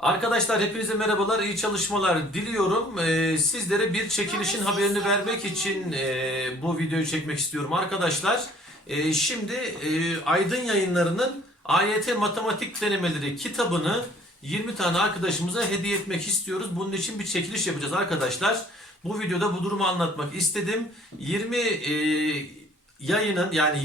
Arkadaşlar hepinize merhabalar, iyi çalışmalar diliyorum. Ee, sizlere bir çekilişin haberini vermek için e, bu videoyu çekmek istiyorum arkadaşlar. Ee, şimdi e, Aydın Yayınları'nın AYT Matematik Denemeleri kitabını 20 tane arkadaşımıza hediye etmek istiyoruz. Bunun için bir çekiliş yapacağız arkadaşlar. Bu videoda bu durumu anlatmak istedim. 20 e, yayının yani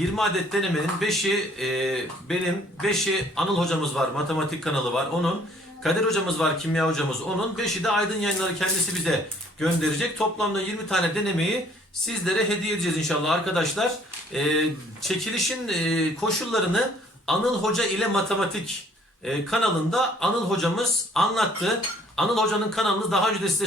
20 adet denemenin 5'i e, benim, 5'i Anıl hocamız var, matematik kanalı var onun. Kadir hocamız var, kimya hocamız onun. 5'i de Aydın Yayınları kendisi bize gönderecek. Toplamda 20 tane denemeyi sizlere hediye edeceğiz inşallah arkadaşlar. E, çekilişin e, koşullarını Anıl Hoca ile Matematik e, kanalında Anıl hocamız anlattı. Anıl hocanın kanalını daha önce de size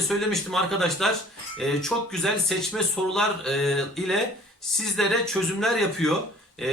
söylemiştim arkadaşlar. E, çok güzel seçme sorular e, ile sizlere çözümler yapıyor. E,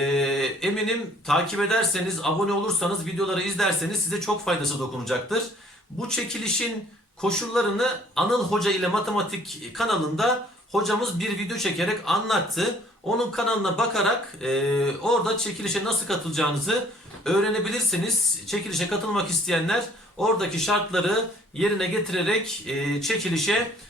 eminim takip ederseniz, abone olursanız, videoları izlerseniz size çok faydası dokunacaktır. Bu çekilişin koşullarını Anıl Hoca ile Matematik kanalında hocamız bir video çekerek anlattı. Onun kanalına bakarak e, orada çekilişe nasıl katılacağınızı öğrenebilirsiniz. Çekilişe katılmak isteyenler oradaki şartları yerine getirerek e, çekilişe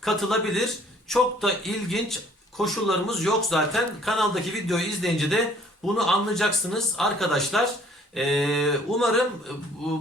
katılabilir. Çok da ilginç koşullarımız yok zaten. Kanaldaki videoyu izleyince de bunu anlayacaksınız arkadaşlar. Ee, umarım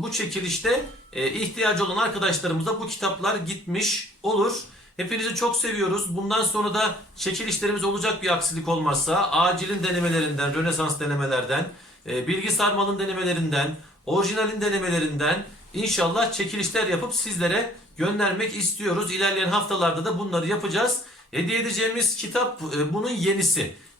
bu, çekilişte e, ihtiyacı olan arkadaşlarımıza bu kitaplar gitmiş olur. Hepinizi çok seviyoruz. Bundan sonra da çekilişlerimiz olacak bir aksilik olmazsa acilin denemelerinden, Rönesans denemelerden, e, bilgi sarmalın denemelerinden, orijinalin denemelerinden inşallah çekilişler yapıp sizlere göndermek istiyoruz. İlerleyen haftalarda da bunları yapacağız. Hediye edeceğimiz kitap e, bunun yenisi.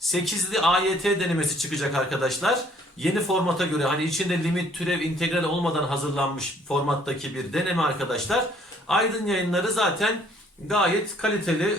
8'li AYT denemesi çıkacak arkadaşlar. Yeni formata göre hani içinde limit, türev, integral olmadan hazırlanmış formattaki bir deneme arkadaşlar. Aydın yayınları zaten gayet kaliteli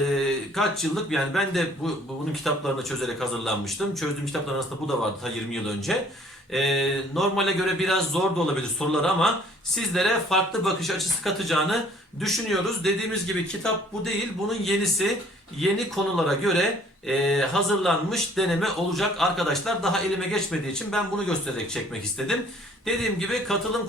e, kaç yıllık yani ben de bu, bunun kitaplarını çözerek hazırlanmıştım. Çözdüğüm kitaplar arasında bu da vardı ta 20 yıl önce. E, normale göre biraz zor da olabilir sorular ama sizlere farklı bakış açısı katacağını düşünüyoruz. Dediğimiz gibi kitap bu değil bunun yenisi yeni konulara göre e, hazırlanmış deneme olacak arkadaşlar. Daha elime geçmediği için ben bunu göstererek çekmek istedim. Dediğim gibi katılım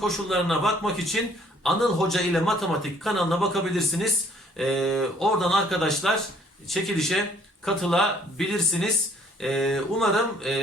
koşullarına bakmak için Anıl Hoca ile Matematik kanalına bakabilirsiniz. E, oradan arkadaşlar çekilişe katılabilirsiniz. E, umarım e,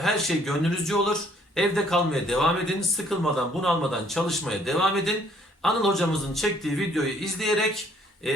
her şey gönlünüzce olur. Evde kalmaya devam edin. Sıkılmadan, bunalmadan çalışmaya devam edin. Anıl hocamızın çektiği videoyu izleyerek e,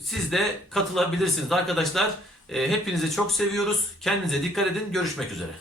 siz de katılabilirsiniz arkadaşlar. E, hepinizi çok seviyoruz. Kendinize dikkat edin. Görüşmek üzere.